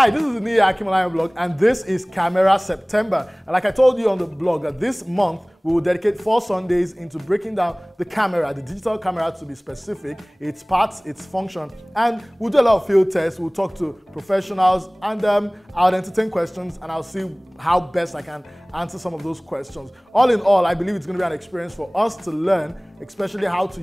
Hi, this is the Niyi Akinmolayan blog, and this is Camera September. And like I told you on the blog, that this month we will dedicate four Sundays into breaking down the camera, the digital camera to be specific, its parts, its function, and we'll do a lot of field tests. We'll talk to professionals, and um, I'll entertain questions, and I'll see how best I can answer some of those questions. All in all, I believe it's going to be an experience for us to learn, especially how to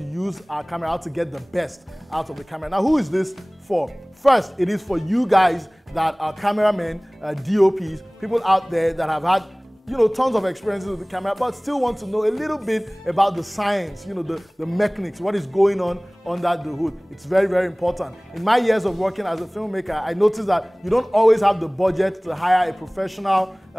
use our camera, how to get the best out of the camera. Now, who is this for? First, it is for you guys that are cameramen, uh, DOPs, people out there that have had you know, tons of experiences with the camera, but still want to know a little bit about the science, you know, the, the mechanics, what is going on under the hood. It's very, very important. In my years of working as a filmmaker, I noticed that you don't always have the budget to hire a professional uh,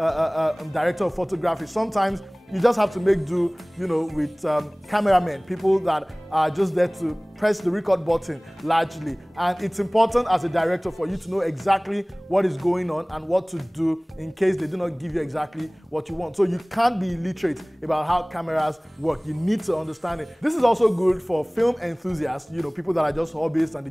uh, uh, director of photography. Sometimes you just have to make do, you know, with um, cameramen, people that are just there to press the record button largely. And it's important as a director for you to know exactly what is going on and what to do in case they do not give you exactly what you want. So you can't be illiterate about how cameras work. You need to understand it. This is also good for film enthusiasts, you know, people that are just hobbyists and they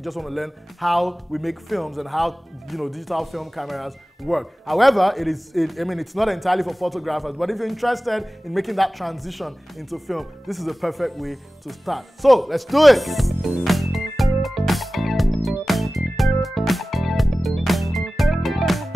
just want to learn how we make films and how, you know, digital film cameras work. However, it is, it, I mean, it's not entirely for photographers, but if you're interested in making that transition into film, this is a perfect way to start. So let's do it.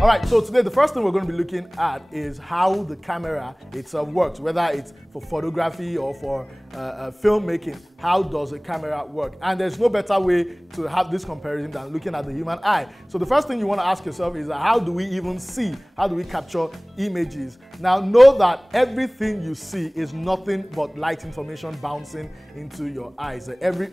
All right, so today the first thing we're going to be looking at is how the camera itself works, whether it's for photography or for uh, uh, filmmaking. How does a camera work? And there's no better way to have this comparison than looking at the human eye. So the first thing you want to ask yourself is how do we even see? How do we capture images? Now know that everything you see is nothing but light information bouncing into your eyes. Every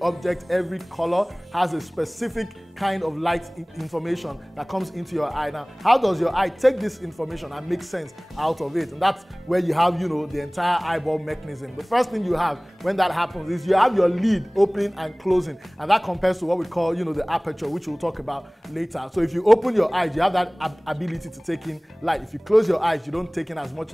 object, every color has a specific kind of light information that comes into your eye. Now, how does your eye take this information and make sense out of it? And that's where you have, you know, the entire eyeball mechanism. The first thing you have when that happens is you have your lid opening and closing, and that compares to what we call, you know, the aperture, which we'll talk about later. So if you open your eyes, you have that ab ability to take in light. If you close your eyes, you don't take in as much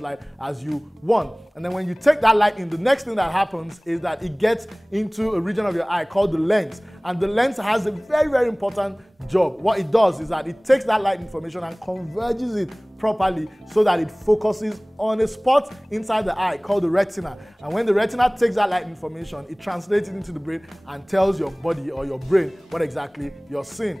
light as you want. And then when you take that light in, the next thing that happens is that it gets into a region of your eye called the lens. And the lens has a very, very important job. What it does is that it takes that light information and converges it properly so that it focuses on a spot inside the eye called the retina. And when the retina takes that light information, it translates it into the brain and tells your body or your brain what exactly you're seeing.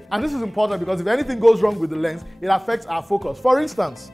And this is important because if anything goes wrong with the lens, it affects our focus. For instance,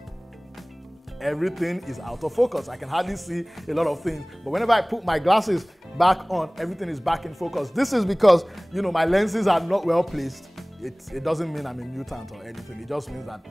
everything is out of focus. I can hardly see a lot of things. But whenever I put my glasses back on, everything is back in focus. This is because, you know, my lenses are not well placed. It, it doesn't mean I'm a mutant or anything. It just means that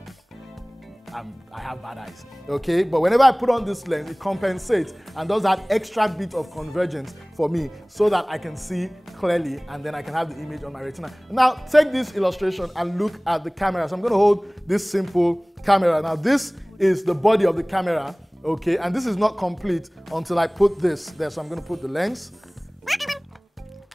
I'm, i have bad eyes. Okay, but whenever I put on this lens, it compensates and does that extra bit of convergence for me so that I can see clearly and then I can have the image on my retina. Now, take this illustration and look at the camera. So I'm going to hold this simple camera. Now, this is the body of the camera okay? And this is not complete until I put this there. So I'm going to put the lens.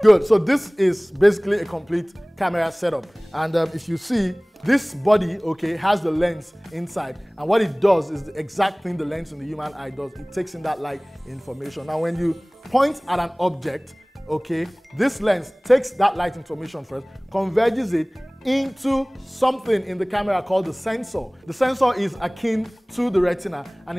Good, so this is basically a complete camera setup. And um, if you see, this body, okay, has the lens inside. And what it does is the exact thing the lens in the human eye does. It takes in that light information. Now, when you point at an object, okay, this lens takes that light information first, converges it into something in the camera called the sensor. The sensor is akin to the retina and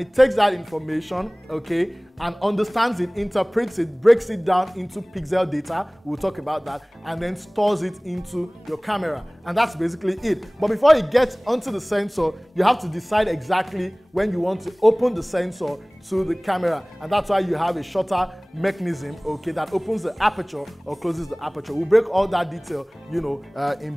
it takes that information, okay, and understands it, interprets it, breaks it down into pixel data, we'll talk about that, and then stores it into your camera. And that's basically it. But before you get onto the sensor, you have to decide exactly when you want to open the sensor to the camera. And that's why you have a shutter mechanism, okay, that opens the aperture or closes the aperture. We'll break all that detail, you know, uh, in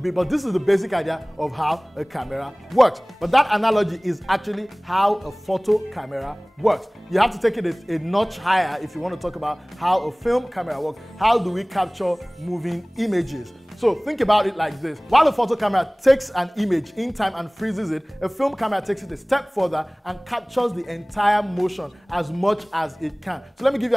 bit. But this is the basic idea of how a camera works. But that analogy is actually how a photo camera works. You have to take it a, a notch higher if you want to talk about how a film camera works. How do we capture moving images? So think about it like this. While a photo camera takes an image in time and freezes it, a film camera takes it a step further and captures the entire motion as much as it can. So let me give you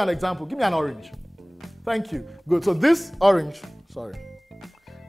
an example. Give me an orange. Thank you. Good. So this orange, sorry.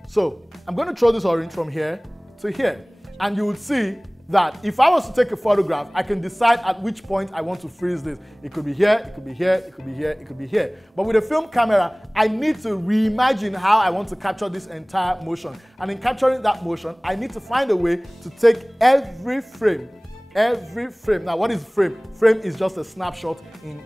So I'm going to throw this orange from here to here. And you would see that if I was to take a photograph, I can decide at which point I want to freeze this. It could be here, it could be here, it could be here, it could be here. But with a film camera, I need to reimagine how I want to capture this entire motion. And in capturing that motion, I need to find a way to take every frame every frame. Now, what is frame? Frame is just a snapshot in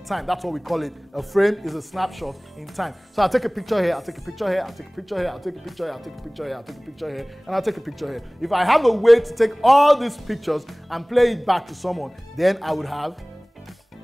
time. That's what we call it. A frame is a snapshot in time. So I'll take a picture here, I'll take a picture here, I'll take a picture here, I'll take a picture here, I'll take a picture here, I'll take a picture here, and I'll take a picture here. If I have a way to take all these pictures and play it back to someone, then I would have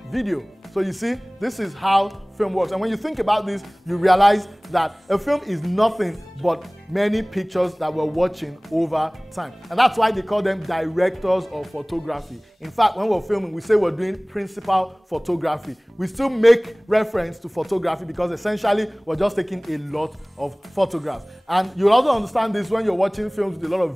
video. So you see, this is how film works. And when you think about this, you realize that a film is nothing but many pictures that we're watching over time. And that's why they call them directors of photography. In fact, when we're filming, we say we're doing principal photography. We still make reference to photography because essentially we're just taking a lot of photographs. And you'll also understand this when you're watching films with a lot of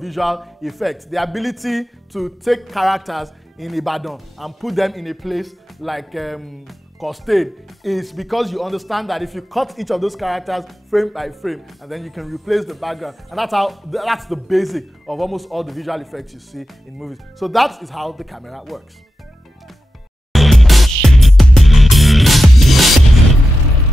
visual effects. The ability to take characters in Ibadan and put them in a place like um, Costain is because you understand that if you cut each of those characters frame by frame and then you can replace the background and that's how that's the basic of almost all the visual effects you see in movies. So that is how the camera works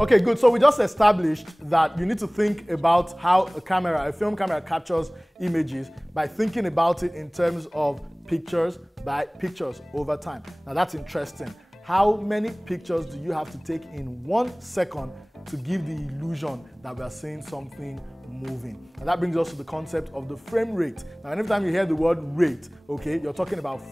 Okay, good. So we just established that you need to think about how a camera, a film camera captures images by thinking about it in terms of pictures by pictures over time. Now that's interesting. How many pictures do you have to take in one second to give the illusion that we're seeing something moving? And that brings us to the concept of the frame rate. Now, anytime you hear the word rate, okay, you're talking about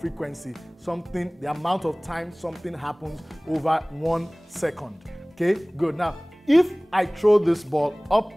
frequency, something, the amount of time something happens over one second. Okay, good. Now, if I throw this ball up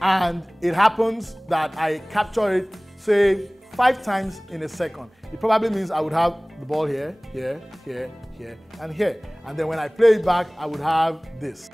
and it happens that I capture it, say, five times in a second, it probably means I would have the ball here, here, here, here, and here. And then when I play it back, I would have this.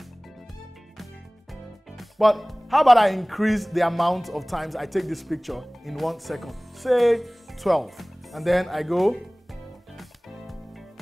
But how about I increase the amount of times I take this picture in one second? Say 12. And then I go,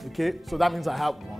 okay, so that means I have one,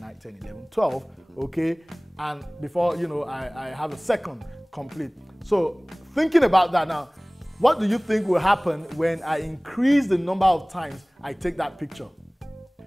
9, 10, 11, 12, okay? And before, you know, I, I have a second complete. So thinking about that now, what do you think will happen when I increase the number of times I take that picture?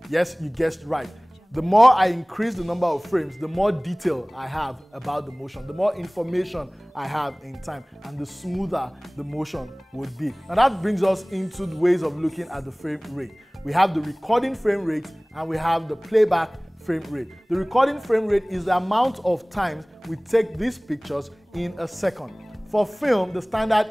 Yes, you guessed right. The more I increase the number of frames, the more detail I have about the motion, the more information I have in time, and the smoother the motion would be. Now that brings us into the ways of looking at the frame rate. We have the recording frame rate and we have the playback frame rate. The recording frame rate is the amount of times we take these pictures in a second. For film, the standard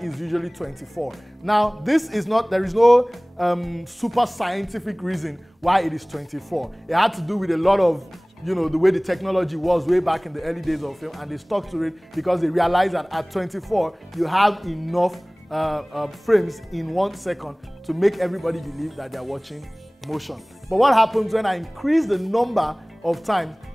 is usually 24. Now, this is not, there is no um, super scientific reason why it is 24. It had to do with a lot of you know, the way the technology was way back in the early days of film, and they stuck to it because they realized that at 24, you have enough uh, uh, frames in one second to make everybody believe that they're watching motion. But what happens when I increase the number of times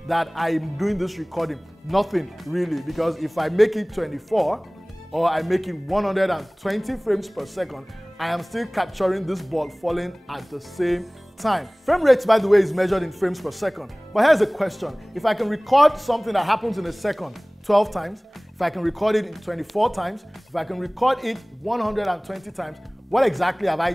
that I'm doing this recording? Nothing really, because if I make it 24 or I make it 120 frames per second, I am still capturing this ball falling at the same time. Frame rate, by the way, is measured in frames per second. But here's a question. If I can record something that happens in a second 12 times, if I can record it in 24 times, if I can record it 120 times, what exactly have I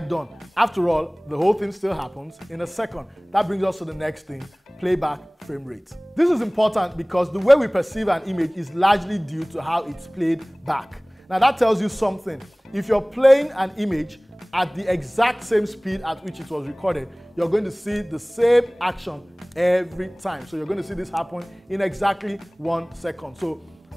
done? After all, the whole thing still happens in a second. That brings us to the next thing, playback frame rate. This is important because the way we perceive an image is largely due to how it's played back. Now that tells you something. If you're playing an image at the exact same speed at which it was recorded, you're going to see the same action every time. So you're going to see this happen in exactly one second. So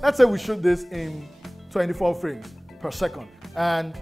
let's say we shoot this in 24 frames per second. And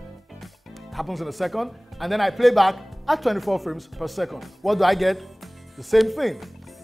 happens in a second, and then I play back at 24 frames per second. What do I get? The same thing.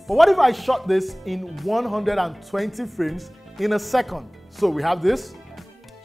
But what if I shot this in 120 frames in a second? So we have this,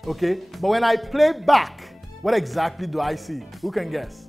okay? But when I play back, what exactly do I see? Who can guess?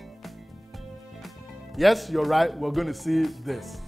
Yes, you're right, we're going to see this.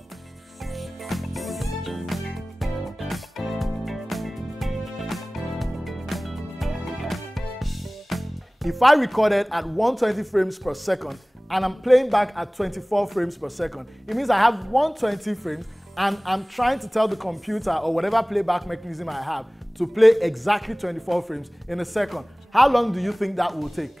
If I recorded at 120 frames per second and I'm playing back at 24 frames per second, it means I have 120 frames and I'm trying to tell the computer or whatever playback mechanism I have to play exactly 24 frames in a second. How long do you think that will take?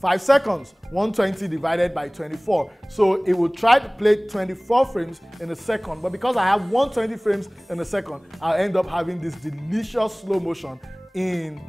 5 seconds, 120 divided by 24. So it will try to play 24 frames in a second, but because I have 120 frames in a second, I'll end up having this delicious slow motion in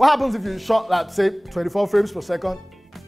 what happens if you shot like say 24 frames per second?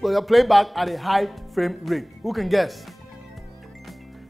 Well, you're playing back at a high frame rate. Who can guess?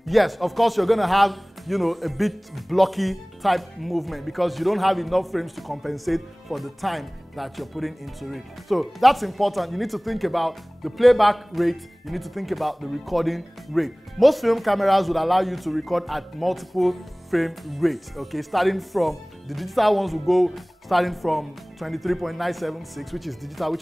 Yes, of course you're gonna have, you know, a bit blocky type movement because you don't have enough frames to compensate for the time that you're putting into it. So that's important. You need to think about the playback rate, you need to think about the recording rate. Most film cameras would allow you to record at multiple frame rates, okay? Starting from the digital ones will go starting from 23.976, which is digital, which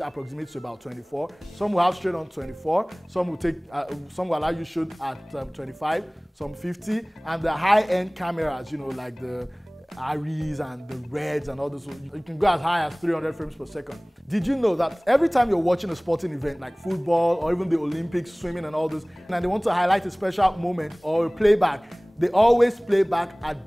approximates to about 24. Some will have straight on 24. Some will take, uh, some will allow you shoot at um, 25, some 50, and the high-end cameras, you know, like the ARRIs and the Reds and all this, you can go as high as 300 frames per second. Did you know that every time you're watching a sporting event like football or even the Olympics, swimming and all this, and they want to highlight a special moment or a playback, they always play back at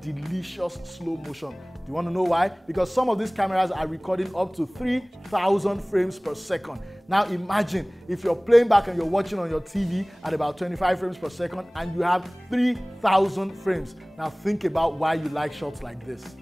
delicious slow motion. Do you want to know why? Because some of these cameras are recording up to 3,000 frames per second. Now imagine if you're playing back and you're watching on your TV at about 25 frames per second and you have 3,000 frames. Now think about why you like shots like this.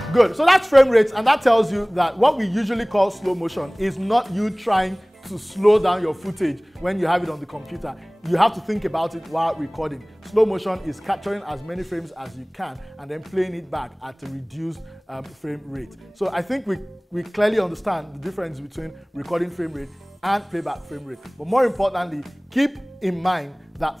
Good. So that's frame rates, and that tells you that what we usually call slow motion is not you trying to slow down your footage when you have it on the computer. You have to think about it while recording. Slow motion is capturing as many frames as you can and then playing it back at a reduced um, frame rate. So I think we, we clearly understand the difference between recording frame rate and playback frame rate. But more importantly, keep in mind that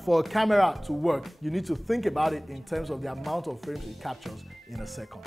for a camera to work, you need to think about it in terms of the amount of frames it captures in a second.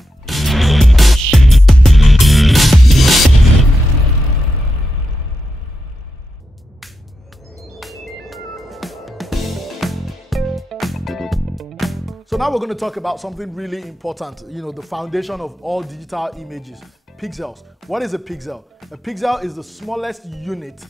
So now we're going to talk about something really important, you know, the foundation of all digital images, pixels. What is a pixel? A pixel is the smallest unit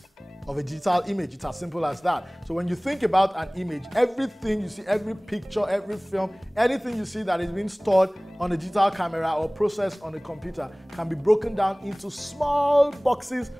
of a digital image. It's as simple as that. So when you think about an image, everything you see, every picture, every film, anything you see that is being stored on a digital camera or processed on a computer can be broken down into small boxes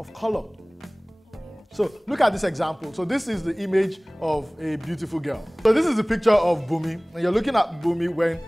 of color. So look at this example. So this is the image of a beautiful girl. So this is the picture of Bumi. And you're looking at Bumi when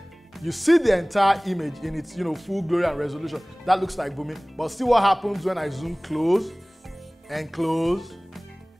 you see the entire image in its you know, full glory and resolution. That looks like Bumi. But see what happens when I zoom close and close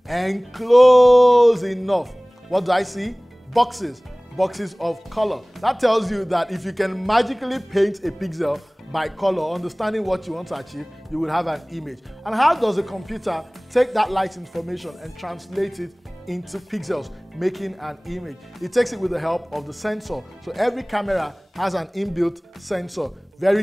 and close enough. What do I see? Boxes, boxes of color. That tells you that if you can magically paint a pixel by color, understanding what you want to achieve, you will have an image. And how does a computer take that light information and translate it into pixels, making an image? It takes it with the help of the sensor. So every camera has an inbuilt sensor, very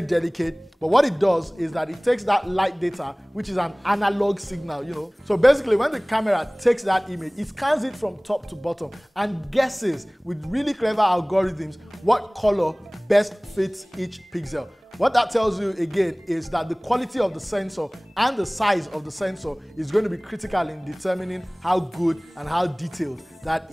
delicate, but what it does is that it takes that light data, which is an analog signal, you know. So basically, when the camera takes that image, it scans it from top to bottom and guesses with really clever algorithms what color best fits each pixel. What that tells you again is that the quality of the sensor and the size of the sensor is going to be critical in determining how good and how detailed that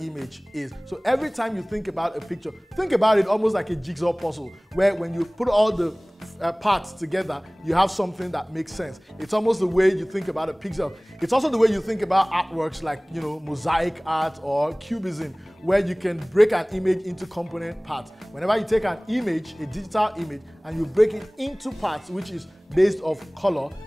image is. So every time you think about a picture, think about it almost like a jigsaw puzzle where when you put all the uh, parts together, you have something that makes sense. It's almost the way you think about a pixel. It's also the way you think about artworks like, you know, mosaic art or cubism, where you can break an image into component parts. Whenever you take an image, a digital image, and you break it into parts, which is based off color,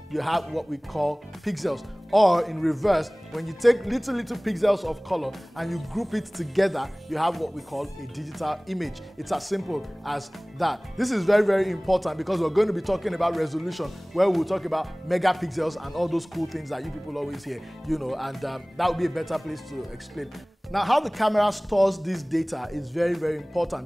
you have what we call pixels. Or in reverse, When you take little, little pixels of color and you group it together, you have what we call a digital image. It's as simple as that. This is very, very important because we're going to be talking about resolution where we'll talk about megapixels and all those cool things that you people always hear, you know, and um, that would be a better place to explain. Now, how the camera stores this data is very, very important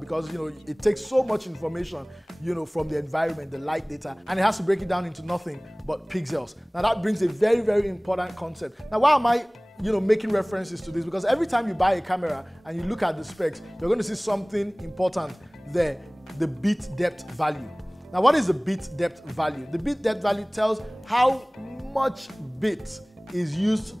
because you know it takes so much information, you know, from the environment, the light data, and it has to break it down into nothing but pixels. Now, that brings a very, very important concept. Now, why am I you know, making references to this because every time you buy a camera and you look at the specs, you're going to see something important there, the bit depth value. Now, what is the bit depth value? The bit depth value tells how much bit is used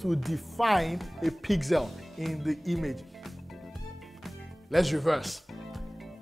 to define a pixel in the image. Let's reverse.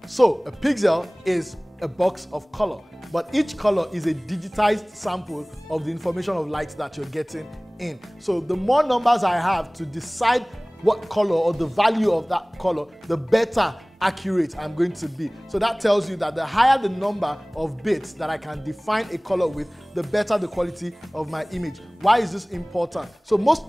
So a pixel is a box of color, but each color is a digitized sample of the information of light that you're getting in. So the more numbers I have to decide what color or the value of that color, the better accurate I'm going to be. So that tells you that the higher the number of bits that I can define a color with, the better the quality of my image. Why is this important? So most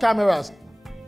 cameras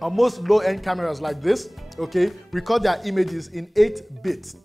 or most low-end cameras like this, okay, record their images in 8 bits.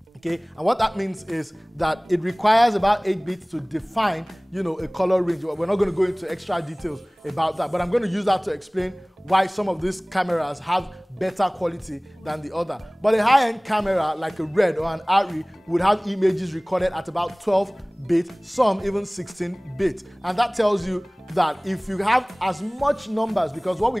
Okay, and what that means is that it requires about 8 bits to define, you know, a color range. We're not going to go into extra details about that, but I'm going to use that to explain why some of these cameras have better quality than the other. But a high-end camera like a Red or an ARRI would have images recorded at about 12 bit, some even 16 bit. And that tells you that if you have as much numbers, because what we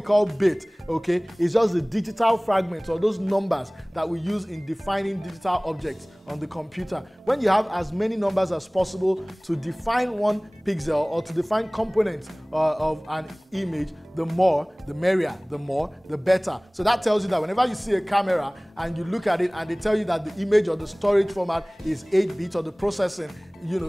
call bit, okay, is just the digital fragments or those numbers that we use in defining digital objects on the computer. When you have as many numbers as possible to define one pixel or to define components uh, of an image, the more, the merrier, the more, the better. So that tells you that whenever you see a camera and you look at it and they tell you that the image or the storage format is 8 bit or the processing you know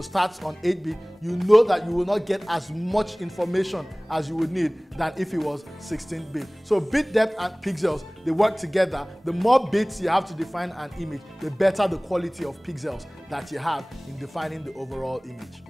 starts on 8 bit, you know that you will not get as much information as you would need than if it was 16 bit. So bit depth and pixels, they work together. The more bits you have to define an image, the better the quality of pixels that you have in defining the overall image.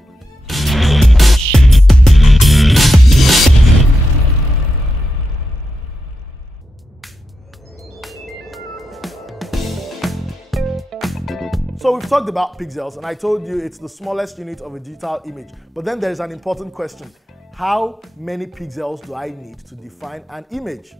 So we've talked about pixels and I told you it's the smallest unit of a digital image. But then there's an important question. How many pixels do I need to define an image?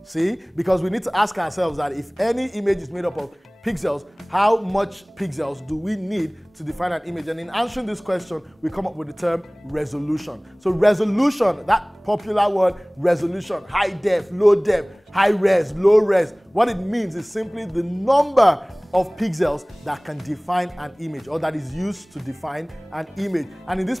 See, because we need to ask ourselves that if any image is made up of pixels, how much pixels do we need to define an image? And in answering this question, we come up with the term resolution. So resolution, that popular word resolution, high def, low def, high res, low res, what it means is simply the number of pixels that can define an image or that is used to define an image. And in this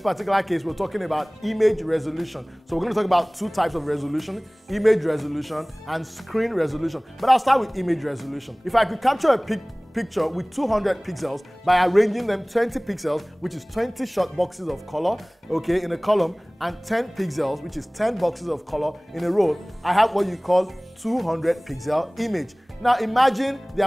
particular case, we're talking about image resolution. So we're going to talk about two types of resolution, image resolution and screen resolution. But I'll start with image resolution. If I could capture a pic picture with 200 pixels by arranging them 20 pixels, which is 20 short boxes of color, okay, in a column, and 10 pixels, which is 10 boxes of color in a row, I have what you call 200 pixel image. Now imagine the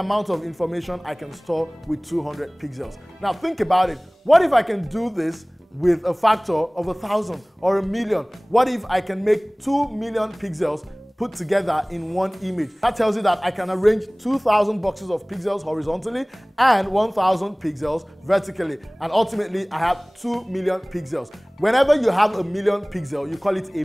amount of information I can store with 200 pixels. Now think about it. What if I can do this with a factor of a thousand or a million? What if I can make 2 million pixels put together in one image. That tells you that I can arrange 2,000 boxes of pixels horizontally and 1,000 pixels vertically. And ultimately, I have 2 million pixels. Whenever you have a million pixel, you call it a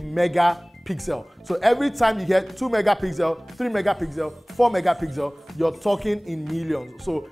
mega pixel. So every time you get 2 megapixel, 3 megapixel, 4 megapixel, you're talking in millions. So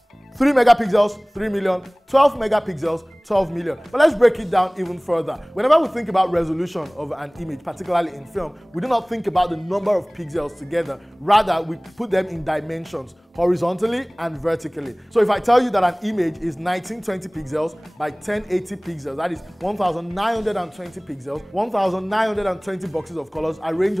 3 megapixels, 3 million, 12 megapixels, 12 million. But let's break it down even further. Whenever we think about resolution of an image, particularly in film, we do not think about the number of pixels together. Rather, we put them in dimensions, horizontally and vertically. So if I tell you that an image is 1920 pixels by 1080 pixels, that is 1920 pixels, 1920 boxes of colors arranged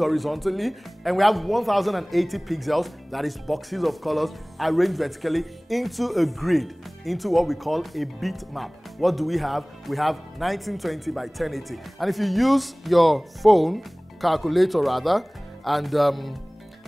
horizontally, and we have 1080 pixels, that is boxes of colors arranged vertically into a grid, into what we call a bitmap. What do we have? We have 1920 by 1080. And if you use your phone, calculator rather, and um,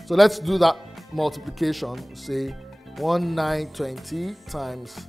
so let's do that multiplication, say 1920 times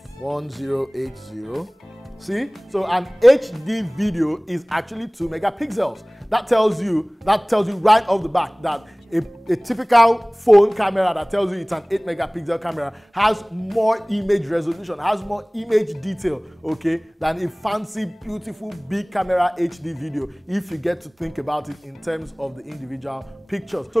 1080 See? So an HD video is actually 2 megapixels. That tells you, that tells you right off the back that a, a, typical phone camera that tells you it's an 8 megapixel camera has more image resolution, has more image detail, okay, than a fancy, beautiful, big camera HD video if you get to think about it in terms of the individual pictures. So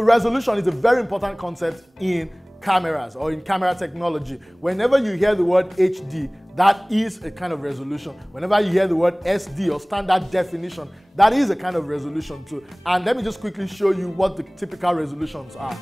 resolution is a very important concept in cameras or in camera technology. Whenever you hear the word HD, that is a kind of resolution. Whenever you hear the word SD or standard definition, that is a kind of resolution too. And let me just quickly show you what the typical resolutions are.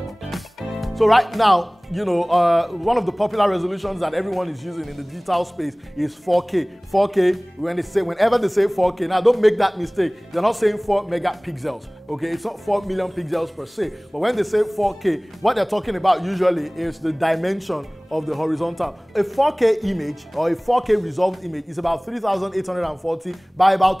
So right now, you know, uh, one of the popular resolutions that everyone is using in the digital space is 4K. 4K, when they say, whenever they say 4K, now don't make that mistake. They're not saying 4 megapixels, okay? It's not 4 million pixels per se. But when they say 4K, what they're talking about usually is the dimension of the horizontal. A 4K image or a 4K resolved image is about 3840 by about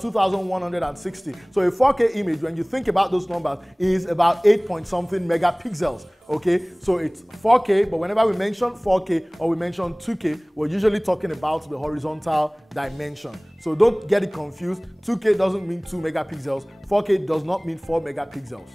2160. So a 4K image, when you think about those numbers, is about 8 point something megapixels. Okay, so it's 4K, but whenever we mention 4K or we mention 2K, we're usually talking about the horizontal dimension. So don't get it confused. 2K doesn't mean 2 megapixels, 4K does not mean 4 megapixels.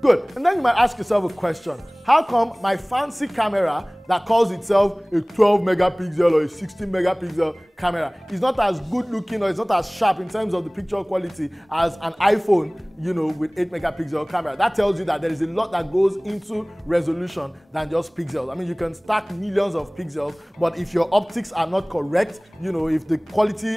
Good. And then you might ask yourself a question. How come my fancy camera that calls itself a 12 megapixel or a 16 megapixel camera is not as good looking or it's not as sharp in terms of the picture quality as an iPhone, you know, with 8 megapixel camera. That tells you that there is a lot that goes into resolution than just pixels. I mean, you can stack millions of pixels, but if your optics are not correct, you know, if the quality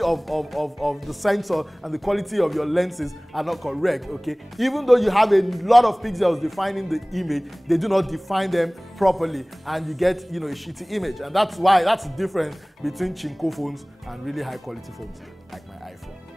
of, of, of, of the sensor and the quality of your lenses are not correct, okay, even though you have a lot of pixels defining the image, they do not define them properly and you get you know a shitty image. And that's why that's the difference between chinko phones and really high quality phones like my iphone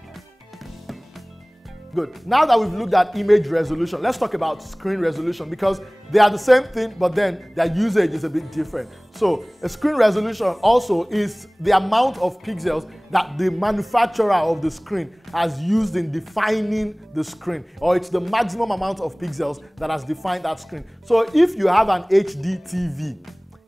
Good. Now that we've looked at image resolution, let's talk about screen resolution because they are the same thing, but then their usage is a bit different. So a screen resolution also is the amount of pixels that the manufacturer of the screen has used in defining the screen, or it's the maximum amount of pixels that has defined that screen. So if you have an HD TV,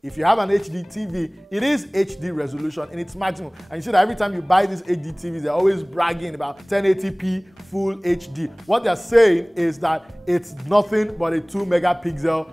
if you have an HD TV, it is HD resolution in its maximum. And you see that every time you buy these HD TVs, they're always bragging about 1080p full HD. What they're saying is that it's nothing but a 2 megapixel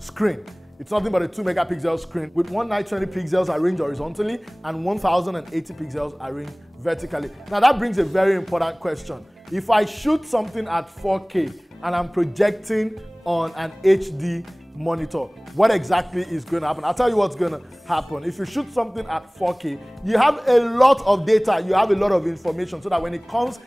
screen. It's nothing but a 2 megapixel screen with 1920 pixels arranged horizontally and 1080 pixels arranged vertically. Now that brings a very important question. If I shoot something at 4K and I'm projecting on an HD monitor. What exactly is going to happen? I'll tell you what's going to happen. If you shoot something at 4K, you have a lot of data, you have a lot of information so that when it comes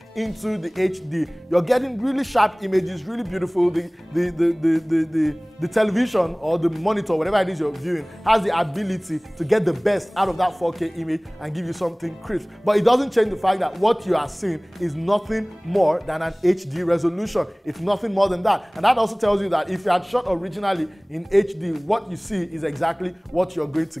into the HD, you're getting really sharp images, really beautiful. The, the, the, the, the, the, the television or the monitor, whatever it is you're viewing, has the ability to get the best out of that 4K image and give you something crisp. But it doesn't change the fact that what you are seeing is nothing more than an HD resolution. It's nothing more than that. And that also tells you that if you had shot originally in HD, what you see is exactly what you're going to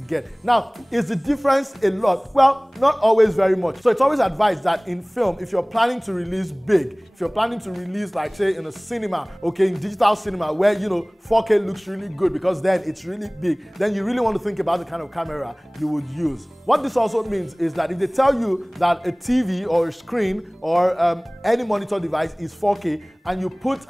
get. Now, is the difference a lot? Well, not always very much. So it's always advised that in film, if you're planning to release big, if you're planning to release like say in a cinema, okay, in digital cinema where you know 4K looks really good because then it's really big, then you really want to think about the kind of camera you would use. What this also means is that if they tell you that a TV or a screen or um, any monitor device is 4K and you put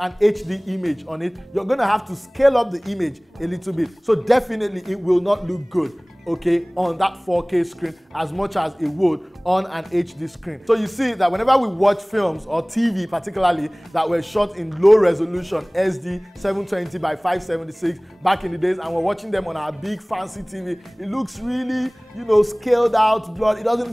an HD image on it, you're going to have to scale up the image a little bit. So definitely it will not look good okay, on that 4K screen as much as it would on an HD screen. So you see that whenever we watch films or TV particularly that were shot in low resolution SD 720 by 576 back in the days and we're watching them on our big fancy TV, it looks really, you know, scaled out blood. It doesn't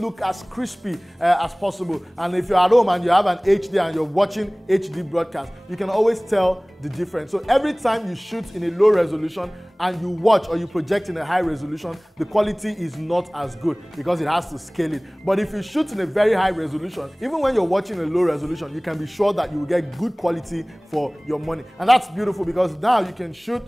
look as crispy uh, as possible. And if you're at home and you have an HD and you're watching HD broadcast, you can always tell the difference. So every time you shoot in a low resolution and you watch or you project in a high resolution, the quality is not as good because it has to scale it. But if you shoot in a very high resolution, even when you're watching a low resolution, you can be sure that you will get good quality for your money. And that's beautiful because now you can shoot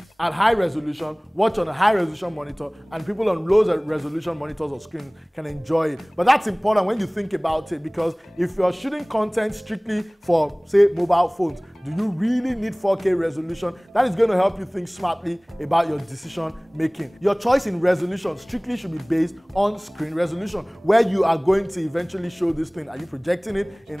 at high resolution, watch on a high resolution monitor, and people on low resolution monitors or screens can enjoy it. But that's important when you think about it because if you're shooting content strictly for, say, mobile phones, Do you really need 4K resolution? That is going to help you think smartly about your decision making. Your choice in resolution strictly should be based on screen resolution, where you are going to eventually show this thing. Are you projecting it in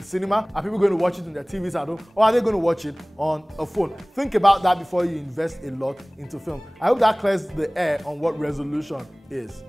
cinema? Are people going to watch it in their TVs at home? Or are they going to watch it on a phone? Think about that before you invest a lot into film. I hope that clears the air on what resolution is.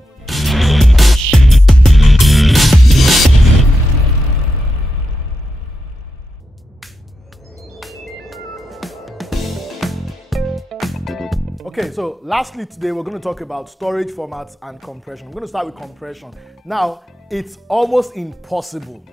Okay, so lastly today we're going to talk about storage formats and compression. I'm going to start with compression. Now, it's almost impossible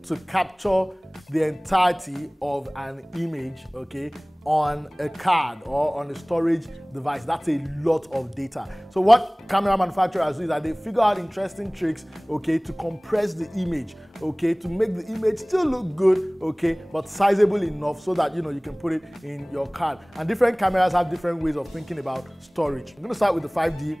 to capture the entirety of an image, okay, on a card or on a storage device. That's a lot of data. So what camera manufacturers do is that they figure out interesting tricks, okay, to compress the image, okay, to make the image still look good, okay, but sizable enough so that you know you can put it in your card. And different cameras have different ways of thinking about storage. I'm to start with the 5D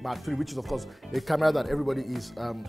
Mark III, which is of course a camera that everybody is um,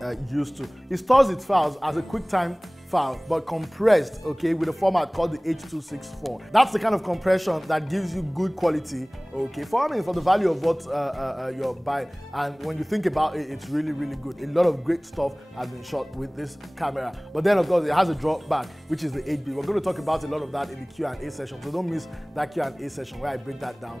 uh, used to. It stores its files as a QuickTime file, but compressed, okay, with a format called the H.264. That's the kind of compression that gives you good quality, okay, for I mean, for the value of what uh, uh, uh, you're buying. And when you think about it, it's really, really good. A lot of great stuff has been shot with this camera. But then, of course, it has a drawback, which is the 8 bit. We're going to talk about a lot of that in the Q&A session, so don't miss that Q&A session where I break that down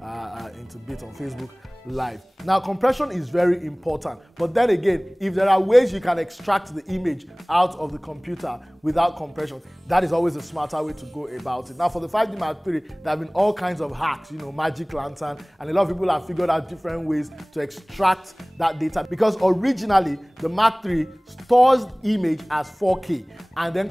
uh, uh, into bits on Facebook live. Now, compression is very important, but then again, if there are ways you can extract the image out of the computer without compression, that is always a smarter way to go about it. Now, for the 5D Mark III, there have been all kinds of hacks, you know, magic lantern, and a lot of people have figured out different ways to extract that data because originally the Mark III stores image as 4K and then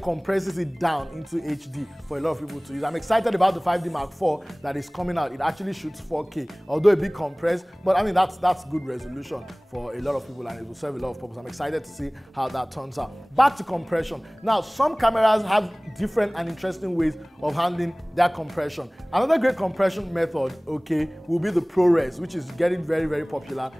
compresses it down into HD for a lot of people to use. I'm excited about the 5D Mark IV that is coming out. It actually shoots 4K, although a bit compressed, but I mean, that's, that's good resolution for a lot of people and it will serve a lot of purpose. I'm excited to see how that turns out. Back to compression. Now, some cameras have different and interesting ways of handling their compression. Another great compression method, okay, will be the ProRes, which is getting very, very popular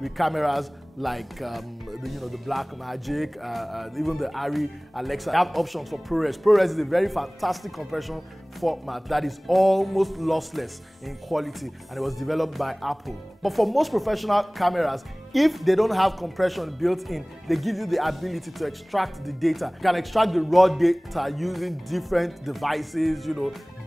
with cameras like um, the, you know the Blackmagic, uh, uh, even the ARRI Alexa they have options for ProRes. ProRes is a very fantastic compression format that is almost lossless in quality and it was developed by Apple. But for most professional cameras, if they don't have compression built in, they give you the ability to extract the data. You can extract the raw data using different devices, you know,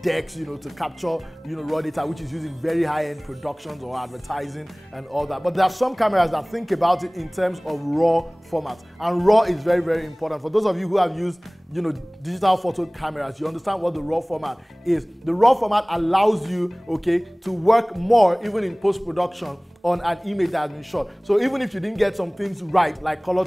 decks, you know, to capture, you know, raw data, which is using very high-end productions or advertising and all that. But there are some cameras that think about it in terms of raw format. And raw is very, very important. For those of you who have used, you know, digital photo cameras, you understand what the raw format is. The raw format allows you, okay, to work more even in post-production on an image that has been shot. So even if you didn't get some things right, like color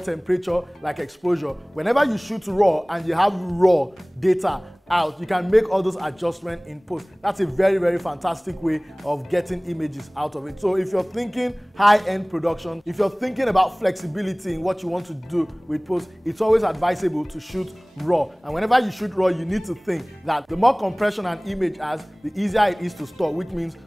temperature, like exposure, whenever you shoot raw and you have raw data out. You can make all those adjustments in post. That's a very, very fantastic way of getting images out of it. So if you're thinking high-end production, if you're thinking about flexibility in what you want to do with post, it's always advisable to shoot raw. And whenever you shoot raw, you need to think that the more compression an image has, the easier it is to store, which means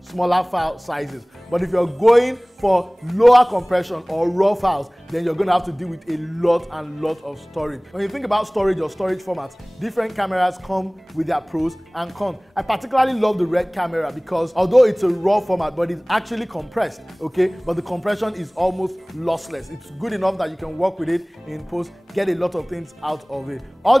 smaller file sizes. But if you're going for lower compression or raw files, then you're going to have to deal with a lot and lot of storage. When you think about storage or storage formats, different cameras come with their pros and cons. I particularly love the Red camera because although it's a raw format, but it's actually compressed, okay? But the compression is almost lossless. It's good enough that you can work with it in post, get a lot of things out of it. All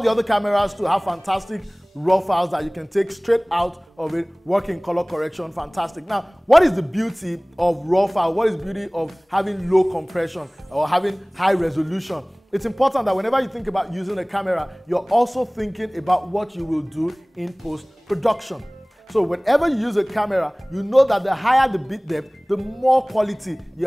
the other cameras too have fantastic raw files that you can take straight out of it, work in color correction, fantastic. Now, what is the beauty of raw file? What is beauty of having low compression or having high resolution? It's important that whenever you think about using a camera, you're also thinking about what you will do in post-production. So whenever you use a camera, you know that the higher the bit depth, the more quality you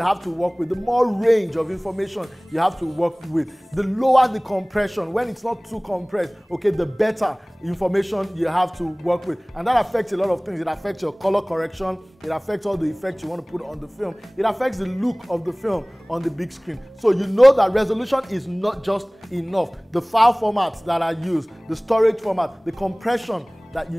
have to work with, the more range of information you have to work with. The lower the compression, when it's not too compressed, okay, the better information you have to work with. And that affects a lot of things. It affects your color correction, it affects all the effects you want to put on the film, it affects the look of the film on the big screen. So you know that resolution is not just enough. The file formats that are used, the storage format, the compression that you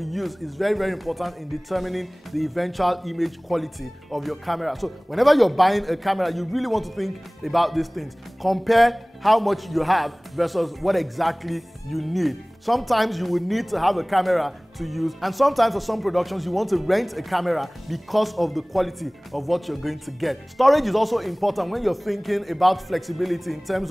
use is very, very important in determining the eventual image quality of your camera. So whenever you're buying a camera, you really want to think about these things. Compare how much you have versus what exactly you need. Sometimes you will need to have a camera to use, and sometimes for some productions, you want to rent a camera because of the quality of what you're going to get. Storage is also important when you're thinking about flexibility in terms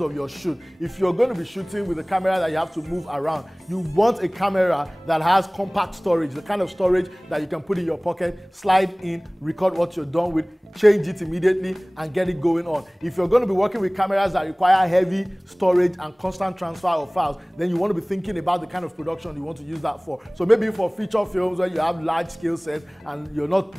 of your shoot. If you're going to be shooting with a camera that you have to move around, you want a camera that has compact storage, the kind of storage that you can put in your pocket, slide in, record what you're done with, change it immediately, and get it going on. If you're going to be working with cameras that require heavy storage and constant transfer of files, then you want to be thinking about the kind of production you want to use that for. So maybe for feature films where you have large skill sets and you're not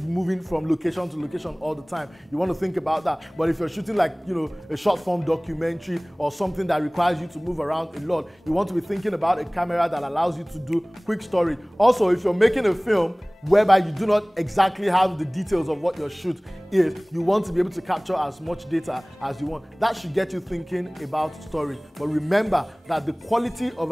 moving from location to location all the time, you want to think about that. But if you're shooting like, you know, a short form documentary or something that requires you to move around a lot, you want to be thinking about a camera that allows you to do quick storage. Also, if you're making a film whereby you do not exactly have the details of what your shoot is, you want to be able to capture as much data as you want. That should get you thinking about storage. But remember that the quality of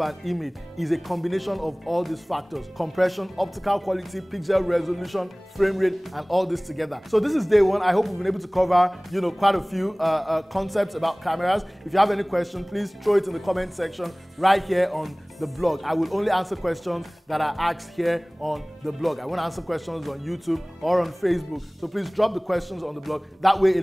an image is a combination of all these factors. Compression, optical quality, pixel resolution, frame rate, and all this together. So this is day one. I hope we've been able to cover, you know, quite a few uh, uh, concepts about cameras. If you have any question, please throw it in the comment section right here on the blog. I will only answer questions that are asked here on the blog. I won't answer questions on YouTube or on Facebook. So please drop the questions on the blog. That way, a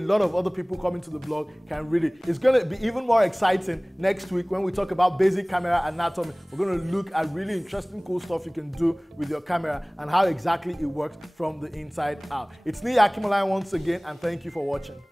lot of other people coming to the blog can read it. It's going to be even more exciting next week when we talk about basic camera anatomy. We're going to look at really interesting, cool stuff you can do with your camera and how exactly it works from the inside out. It's Niyi Akinmolayan once again, and thank you for watching.